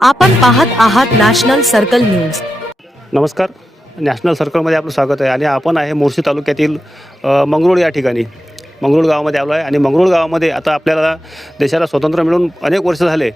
आपण पाहत आहात नॅशनल सर्कल न्यूज. नमस्कार. नॅशनल सर्कलमध्ये आपलं स्वागत आहे आणि आपण आहे मोर्शी तालुक्यातील मंगरुळ या ठिकाणी. मंगरुळ गावामध्ये आलो आहे आणि मंगरुळ गावामध्ये आता आपल्याला देशाला स्वातंत्र्य मिळून अनेक वर्ष झाले.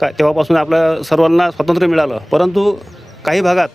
का तेव्हापासून आपल्या सर्वांना स्वातंत्र्य मिळालं. परंतु काही भागात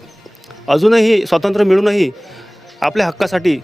अजूनही स्वातंत्र्य मिळूनही आपल्या हक्कासाठी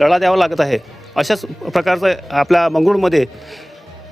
लढा द्यावा लागत आहे. अशाच प्रकारचं आपल्या मंगरुळमध्ये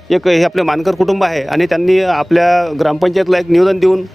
एक हे आपले मानकर कुटुंब आहे आणि त्यांनी आपल्या ग्रामपंचायतला एक निवेदन देऊन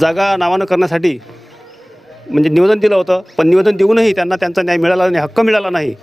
जागा नावानं करण्यासाठी म्हणजे निवेदन दिलं होतं पण निवेदन देऊनही त्यांना त्यांचा न्याय मिळाला नाही हक्क मिळाला नाही.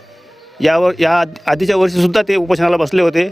यावर या आधीच्या वर्षीसुद्धा ते उपोषणाला बसले होते.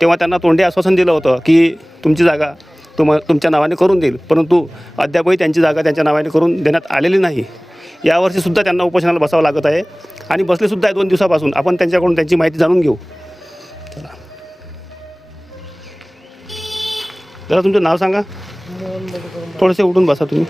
तेव्हा त्यांना तोंडे आश्वासन दिलं होतं की तुमची जागा तुम तुमच्या नावाने करून देईल परंतु अद्यापही त्यांची जागा त्यांच्या नावाने करून देण्यात आलेली नाही. यावर्षीसुद्धा त्यांना उपोषणाला बसावं लागत आहे. आणि बसलेसुद्धा आहे दोन दिवसापासून. आपण त्यांच्याकडून त्यांची माहिती जाणून घेऊ. जरा तुमचं नाव सांगा. थोडेसे उठून बसा तुम्ही.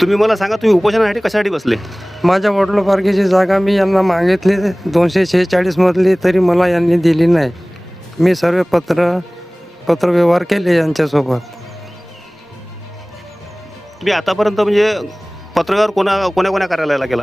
तुम्ही मला सांगा तुम्ही उपोषणासाठी कशासाठी बसले? माझ्या वडिलोपार्गीची जागा मी यांना मागितली दोनशे शेहेचाळीसमधली तरी मला यांनी दिली नाही. मी सर्व पत्र पत्रव्यवहार केले यांच्यासोबत. तुम्ही आतापर्यंत म्हणजे पत्रव्यवहार कोणा कोण्या कोण्या कार्यालयाला केला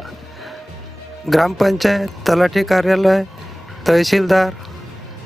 ग्रामपंचायत तलाठी कार्यालय तहसीलदार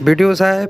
बी डी ओ साहेब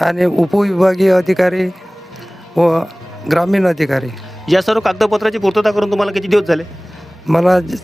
आणि उपविभागीय अधिकारी व ग्रामीण अधिकारी. या सर्व कागदपत्राची पूर्तता करून तुम्हाला किती दिवस झाले? मला ज-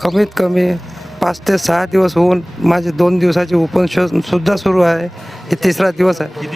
कमीत कमी पाच ते सहा दिवस होऊन माझे दोन दिवसाचे उपोषण सुद्धा सुरू आहे. हे तिसरा दिवस आहे.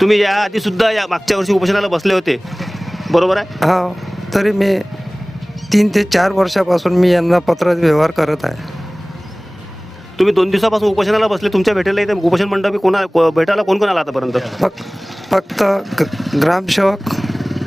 तुम्ही या आधीसुद्धा या मागच्या वर्षी उपोषणाला बसले होते. बरोबर आहे? हा तरी मी तीन ते चार वर्षापासून मी यांना पत्र व्यवहार करत आहे. तुम्ही दोन दिवसापासून उपोषणाला बसले तुमच्या भेटेला इथे उपोषण मंडपी कोणा को- भेटायला कोण कोण आला आतापर्यंत? फक्त फक्त ग- ग्रामसेवक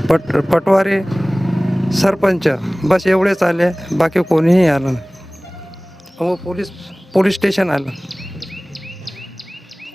पट पटवारी सरपंच बस एवढेच आले बाकी कोणीही आलं नाही. व पोलीस पोलीस स्टेशन आलं.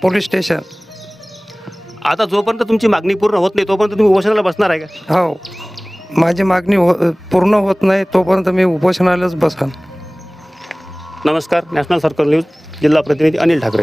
Police station. आता जोपर्यंत तुमची मागणी पूर्ण होत नाही तोपर्यंत तुम्ही उपोषणाला बसणार आहे का? हो. माझी मागणी हो पूर्ण होत नाही तोपर्यंत मी उपोषणालाच बसन नमस्कार नॅशनल सर्कल न्यूज जिल्हा प्रतिनिधी अनिल ठाकरे.